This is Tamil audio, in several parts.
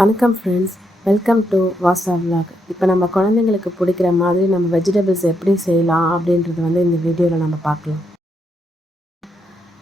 வணக்கம் friends welcome to Vasa vlog இப்போ நம்ம குழந்தைங்களுக்கு பிடிக்கிற மாதிரி நம்ம வெஜிடபிள்ஸ் எப்படி செய்யலாம் அப்படின்றது வந்து இந்த வீடியோவில் நம்ம பார்க்கலாம்.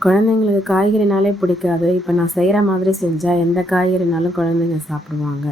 குழந்தைங்களுக்கு காய்கறினாலே பிடிக்காது. இப்போ நான் செய்கிற மாதிரி செஞ்சால் எந்த காய்கறினாலும் குழந்தைங்க சாப்பிடுவாங்க.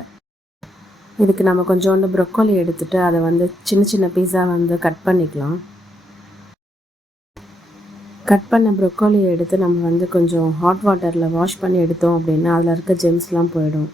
இதுக்கு நம்ம கொஞ்சோண்டு ப்ரொக்கோலி எடுத்துகிட்டு அதை வந்து சின்ன சின்ன பீஸாக வந்து கட் பண்ணிக்கலாம். கட் பண்ண ப்ரொக்கோலியை எடுத்து நம்ம வந்து கொஞ்சம் ஹாட் வாட்டரில் வாஷ் பண்ணி எடுத்தோம் அப்படின்னா அதில் இருக்க ஜெம்ஸ்லாம் போயிடும்.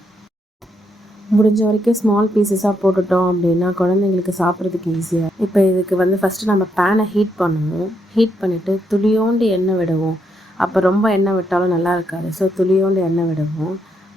முடிஞ்ச வரைக்கும் ஸ்மால் பீசஸாக போட்டுட்டோம் அப்படின்னா குழந்தைங்களுக்கு சாப்பிட்றதுக்கு ஈஸியாக இப்போ இதுக்கு வந்து ஃபஸ்ட்டு நம்ம பேனை ஹீட் பண்ணுவோம் ஹீட் பண்ணிவிட்டு துளியோண்டு எண்ணெய் விடுவோம். அப்போ ரொம்ப எண்ணெய் விட்டாலும் நல்லா இருக்காது. ஸோ துளியோண்டு எண்ணெய் விடுவோம்.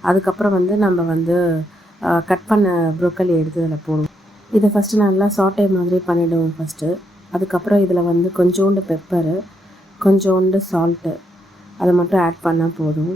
அதுக்கப்புறம் வந்து நம்ம வந்து கட் பண்ண ப்ரொக்கலி எடுத்து அதில் போடுவோம். இதை ஃபஸ்ட்டு நல்லா சாட்டே மாதிரி பண்ணிவிடுவோம் ஃபஸ்ட்டு அதுக்கப்புறம் இதில் வந்து கொஞ்சோண்டு பெப்பரு கொஞ்சோண்டு சால்ட்டு அதை மட்டும் ஆட் பண்ணால் போதும்.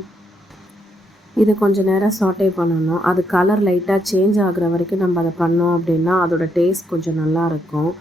இது கொஞ்சம் நேரம் சாட்டே பண்ணணும். அது கலர் லைட்டாக சேஞ்ச் ஆகிற வரைக்கும் நம்ம அதை பண்ணோம் அப்படின்னா அதோட டேஸ்ட் கொஞ்சம் நல்லாயிருக்கும்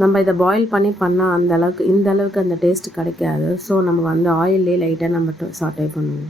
நம்ம இதை பாயில் பண்ணி பண்ணால் அந்த அளவுக்கு இந்த அளவுக்கு அந்த டேஸ்ட் கிடைக்காது. ஸோ நம்ம வந்து ஆயிலே லைட்டாக நம்ம சாட்டே பண்ணுவோம்.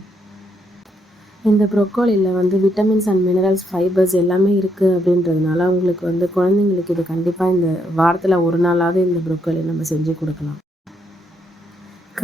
இந்த ப்ரொக்கோலியில் வந்து விட்டமின்ஸ் அண்ட் மினரல்ஸ் ஃபைபர்ஸ் எல்லாமே இருக்குது அப்படின்றதுனால உங்களுக்கு வந்து குழந்தைங்களுக்கு இது கண்டிப்பாக இந்த வாரத்தில் ஒரு நாளாவது இந்த ப்ரொக்கோலி நம்ம செஞ்சு கொடுக்கலாம்.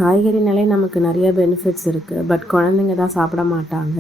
காய்கறினாலே நமக்கு நிறைய பெனிஃபிட்ஸ் இருக்குது பட் குழந்தைங்க தான் சாப்பிட மாட்டாங்க.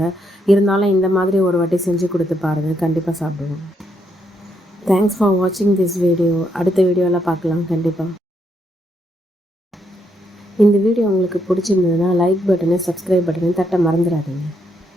இருந்தாலும் இந்த மாதிரி ஒரு வாட்டி செஞ்சு கொடுத்து பாருங்கள் கண்டிப்பாக சாப்பிடுவோம். தேங்க்ஸ் ஃபார் வாட்சிங் திஸ் வீடியோ அடுத்த வீடியோவில் பார்க்கலாம். கண்டிப்பாக இந்த வீடியோ உங்களுக்கு பிடிச்சிருந்ததுன்னா லைக் பட்டனு சப்ஸ்கிரைப் பட்டனு தட்ட மறந்துடாதீங்க.